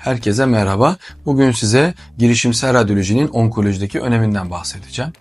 Herkese merhaba. Bugün size girişimsel radyolojinin onkolojideki öneminden bahsedeceğim.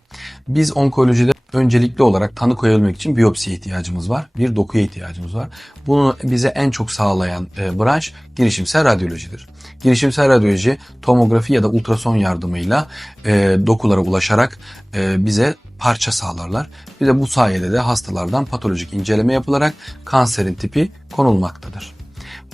Biz onkolojide öncelikli olarak tanı koyabilmek için biyopsiye ihtiyacımız var. Bir dokuya ihtiyacımız var. Bunu bize en çok sağlayan e, branş girişimsel radyolojidir. Girişimsel radyoloji tomografi ya da ultrason yardımıyla e, dokulara ulaşarak e, bize parça sağlarlar. Bir de bu sayede de hastalardan patolojik inceleme yapılarak kanserin tipi konulmaktadır.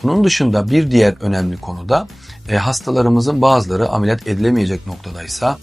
Bunun dışında bir diğer önemli konu da e, hastalarımızın bazıları ameliyat edilemeyecek noktadaysa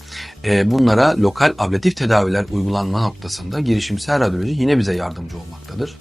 e, bunlara lokal ablatif tedaviler uygulanma noktasında girişimsel radyoloji yine bize yardımcı olmaktadır.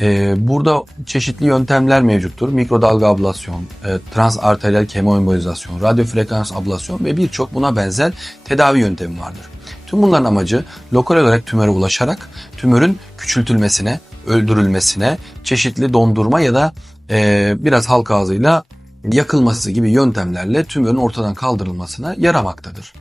E, burada çeşitli yöntemler mevcuttur. Mikrodalga ablasyon, e, transarteriyel kemoembolizasyon, radyofrekans ablasyon ve birçok buna benzer tedavi yöntemi vardır. Tüm bunların amacı lokal olarak tümöre ulaşarak tümörün küçültülmesine, öldürülmesine, çeşitli dondurma ya da e, biraz halk ağzıyla yakılması gibi yöntemlerle tümörün ortadan kaldırılmasına yaramaktadır.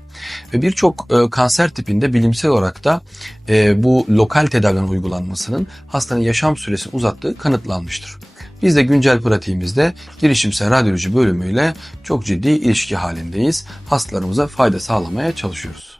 Ve birçok e, kanser tipinde bilimsel olarak da e, bu lokal tedavilerin uygulanmasının hastanın yaşam süresini uzattığı kanıtlanmıştır. Biz de güncel pratiğimizde girişimsel radyoloji bölümüyle çok ciddi ilişki halindeyiz. Hastalarımıza fayda sağlamaya çalışıyoruz.